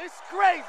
It's crazy.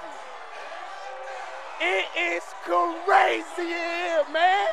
It is crazy in here, man.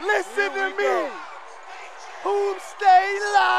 Listen to me. Go. Whom stay live.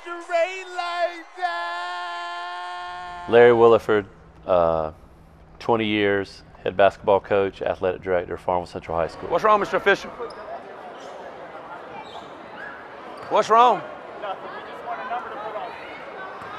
Straight like that. Larry Williford, uh, 20 years, head basketball coach, athletic director, Farmville Central High School. What's wrong, Mr. Fisher? What's wrong?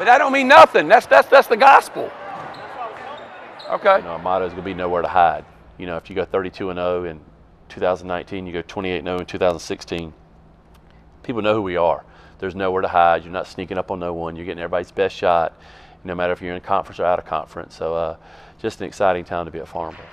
But that don't mean nothing. That's that's that's the gospel. Okay. You know, our motto is going to be nowhere to hide. You know, if you go 32 and 0 in 2019, you go 28 and 0 in 2016. People know who we are. There's nowhere to hide. You're not sneaking up on no one. You're getting everybody's best shot, no matter if you're in conference or out of conference. So, uh, just an exciting time to be at Farmville.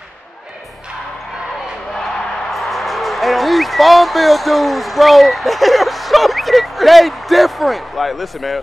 These Farmville dudes, bro, they are so different. They different. Like, listen, man.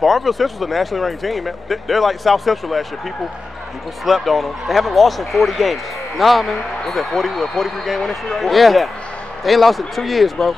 Farmville Central's a nationally ranked team, man. They're like South Central last year. People people slept on them. They haven't lost in 40 games. Nah, man. What's that, 40, 43 game winning streak right now? Yeah. yeah. They ain't lost in two years, bro. You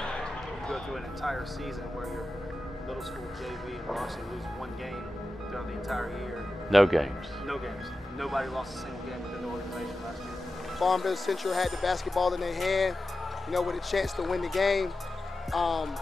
go through an entire season where your middle school JV and varsity lose one game throughout the entire year. No games. No games. Nobody lost a single game within the organization last year. Farmville Central had the basketball in their hand, you know, with a chance to win the game. Um,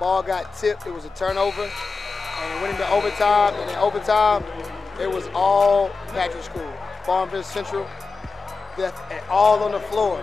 ball got tipped. It was a turnover and went into overtime. And in overtime, it was all Patrick School, Farmville Central, all on the floor.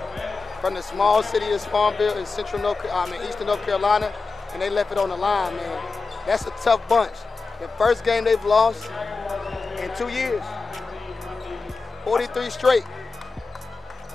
From the small city of Farmville in Central North, I mean Eastern North Carolina, and they left it on the line, man. That's a tough bunch. The first game they've lost in two years. 43 straight.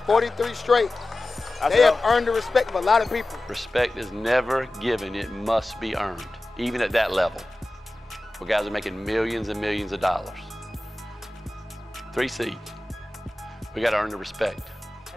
43 straight. They have earned the respect of a lot of people. Respect is never given, it must be earned, even at that level where guys are making millions and millions of dollars. Three seeds. We got to earn the respect.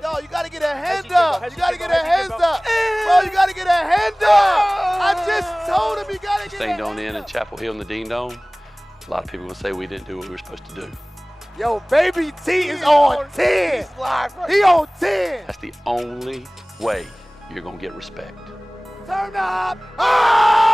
No, you got to get a hand up. You got to get a hands up. Bro, you got to get a hand up. I just told him you got to get a Staying on in in Chapel Hill in the Dean Dome, a lot of people will say we didn't do what we were supposed to do. Yo, Baby T is on 10. He on 10. That's the only way you're going to get respect. Turn up. Oh!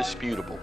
It's undisputable.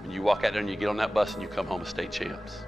When you walk out there and you get on that bus and you come home as state champs.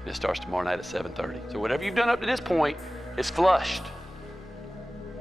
And it starts tomorrow night at 7.30. So whatever you've done up to this point is flushed.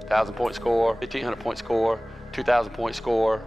1,000 point score, 1,500 point score, 2,000 point score.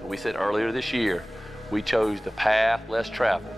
And we said earlier this year, we chose the path less traveled.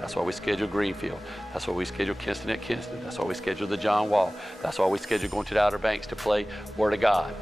That's why we scheduled Greenfield. That's why we scheduled Kinston at Kinston. That's why we scheduled the John Wall. That's why we scheduled going to the Outer Banks to play Word of God.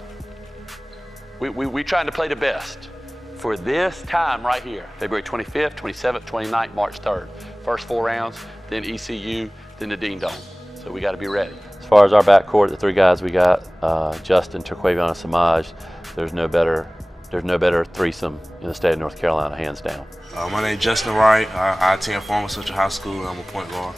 We, we, we trying to play the best for this time right here, February 25th, 27th, 29th, March 3rd. First four rounds, then ECU, then the Dean Dome. So we got to be ready. As far as our backcourt, the three guys we got, uh, Justin, Terquavion, and Samage, there's no better there's no better threesome in the state of North Carolina, hands down. Uh, my name is Justin Wright. I, I attend Farmville Central High School. I'm a point guard.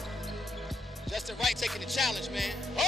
Justin Wright taking the challenge, man. Oh!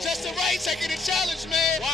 Justin Wright taking the challenge, man. Wow.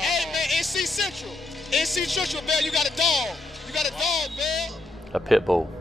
Hey, man, NC Central. NC Central, Bell, you got a dog. You got a dog, Bell. A pit bull.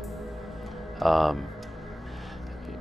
Um,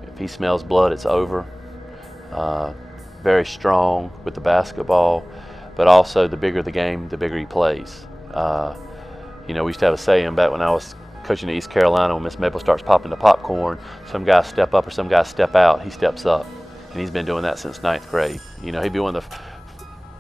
if he smells blood, it's over. Uh, very strong with the basketball, but also the bigger the game, the bigger he plays. Uh, you know, we used to have a saying back when I was coaching at East Carolina when Miss Maple starts popping the popcorn, some guys step up or some guys step out, he steps up. And he's been doing that since ninth grade. You know, he'd be one of the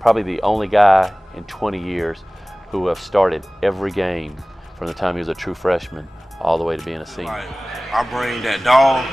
probably the only guy in 20 years who have started every game from the time he was a true freshman all the way to being a senior. Like, I bring that dog,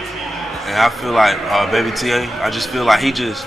and I feel like uh, Baby TA. I just feel like he just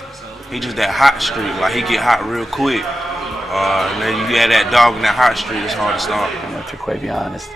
he just that hot streak. Like he get hot real quick. Uh, and then you add that dog in that hot streak, it's hard to stop. You know, Terquavion is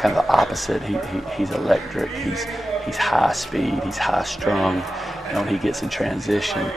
kind of the opposite. He, he, he's electric. He's he's high speed. He's high strung. And when he gets in transition,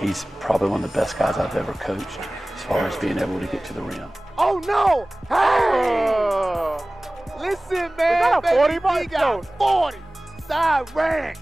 he's probably one of the best guys I've ever coached as far as being able to get to the rim. Oh no! Hey! Listen, man. Is that a 40 He got 40. Side ranch.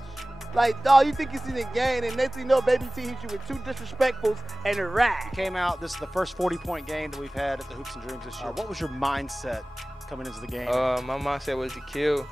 Like, dog, you think you see the game, and next thing you know, Baby T hit you with two disrespectfuls and a rat. Came out, this is the first 40 point game that we've had at the Hoops and Dreams this year. Uh, what was your mindset coming into the game? Uh, my mindset was to kill,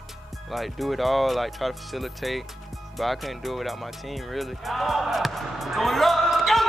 like, do it all, like, try to facilitate, but I couldn't do it without my team, really. Going up, go!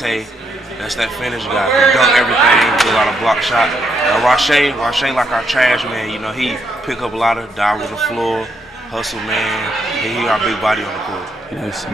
That's that finish guy. He dunk everything, do a lot of block shot. Now Rashay, Rashay like our trash man. You know, he pick up a lot of dive with the floor, hustle man. He, he our big body on the court. You know, he's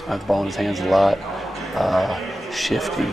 got the ball in his hands a lot. Uh, shifty,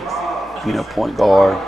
you know, point guard.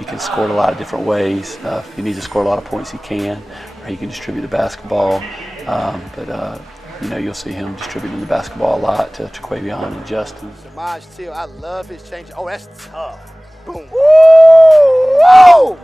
He can score a lot of different ways. Uh, if he needs to score a lot of points, he can, or he can distribute the basketball. Um, but uh, you know, you'll see him distributing the basketball a lot to Terquavion and Justin. Samage Teel, I love his change. Oh, that's tough. Boom. Woo!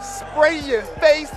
Spray your face.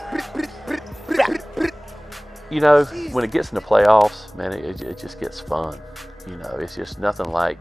You know, when it gets in the playoffs, man, it, it just gets fun. You know, it's just nothing like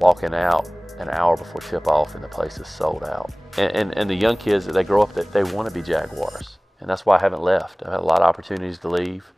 walking out an hour before tip off and the place is sold out. And, and, and the young kids, that they grow up, that they want to be Jaguars. And that's why I haven't left. I've had a lot of opportunities to leave,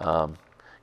um,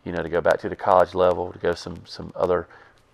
you know, to go back to the college level, to go some, some other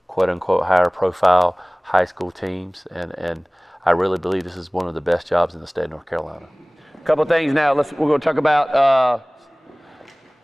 quote unquote higher profile high school teams. And, and I really believe this is one of the best jobs in the state of North Carolina. A couple of things now. Let's, we're going to talk about uh,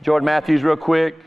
Jordan Matthews real quick.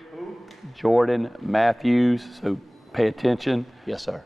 Jordan Matthews. So pay attention. Yes, sir.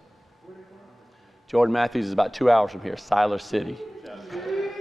Jordan Matthews is about two hours from here, Siler City,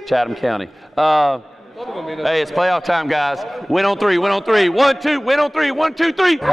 Chatham County. Uh, hey, it's playoff time, guys. Win on three, win on three. One, two, win on three. One, two, three. They're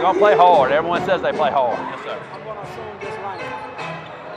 going to play hard. Everyone says they play hard. Yes, sir.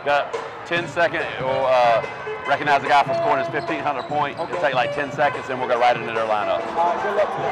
Got 10 seconds. We'll uh, recognize the guy for scoring his 1,500 point. It'll take like 10 seconds, and we'll go right into their lineup.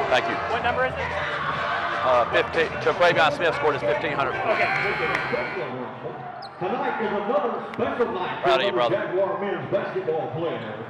Thank you. What number is it? Uh, 15, Terquavion Smith scored his 1,500 point. Tonight is another special night Proud of you, for brother. Jaguar men's basketball player.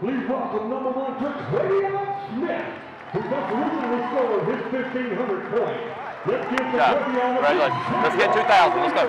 Please welcome number one pick, Radeon Smith, who just recently scored his 1,500 point. Let's give Good the job. A Let's get 2,000. Let's go.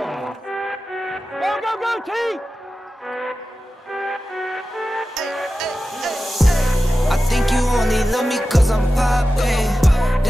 Go, go, go, T! I think you only love me cause I'm poppin'.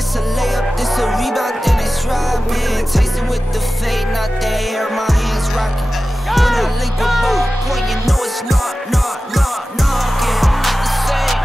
This a layup, this a rebound, then it's robbing. Tyson with the fade, not the hair, my hands rockin'. When I link with ball point, you know it's not, not, not, knocking. Not the same.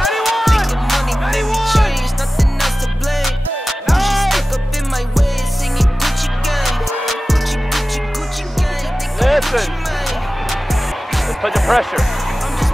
Thinking money made me change, nothing else to blame. She stuck up in my way, singing Gucci gang. Gucci, Gucci, Gucci gang. Listen. Let's put the pressure.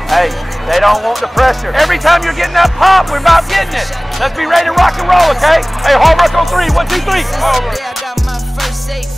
Hey, they don't want the pressure. Every time you're getting that pop, we're about getting it. Let's be ready to rock and roll, okay? Hey, hard work on three. One, two, three. Hard work. I got my first eight.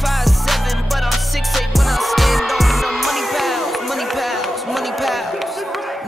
Five seven, but I'm six eight when I stand on the money pals, money pals, money pals.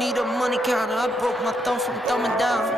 Need a money counter. I broke my thumb from thumbing down.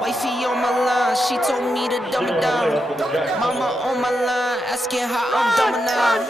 Wifey on my line, she told me to dumb it down. Mama on my line, asking how I'm dumbing down.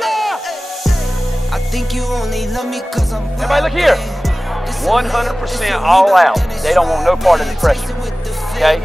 I think you only love me cause I'm Everybody look here. 100% all out. They don't want no part of the pressure. Okay?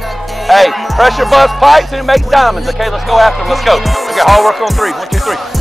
Hey, pressure bust pipes and it makes diamonds. Okay, let's go after them. Let's go. Okay, hard work on three. One, two, three.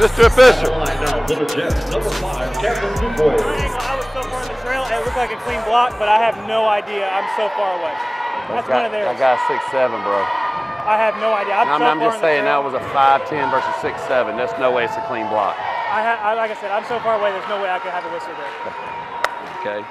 Mr. Official. now for the Jets, number five, Captain Dubois. I was so far in the trail, it looked like a clean block, but I have no idea. I'm so far away. That's one of theirs. That guy's six seven, bro. I have no idea. I'm, I'm, so I'm just saying that was a five ten versus six seven. That's no way it's a clean block. I, ha- I like I said, I'm so far away. There's no way I could have a whistle there. Okay.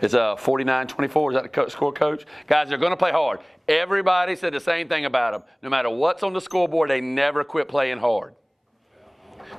It's uh, 49-24. Is that the co- score, coach? Guys, they're going to play hard. Everybody said the same thing about them. No matter what's on the scoreboard, they never quit playing hard.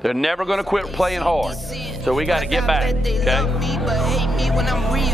They're never going to quit playing hard. So we got to get back. Okay. love me, but hate me when I'm breathing.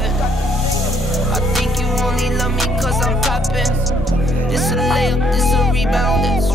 I think you only love me cause I'm popping. This a layup, this a rebound, that's.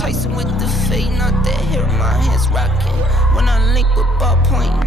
Tyson with the fade, not hair, my hands rocking. When I link with ball point.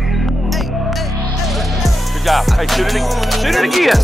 Hey, hey, hey, Good job. Hey, shoot it, shoot it again.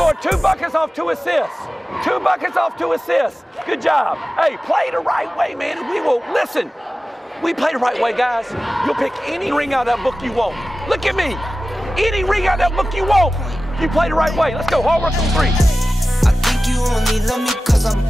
scored two buckets off two assists. Two buckets off two assists. Good job. Hey, play the right way, man, we will listen. We play the right way, guys. You'll pick any ring out of that book you want. Look at me. Any ring out of that book you want. You play the right way. Let's go. Hard work from three. I think you only love me cause I'm.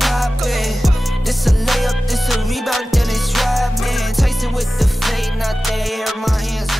This a layup, this a rebound, then it's driving. Tyson with the fade, not the air, my hands.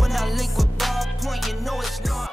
When I link with you know it's not.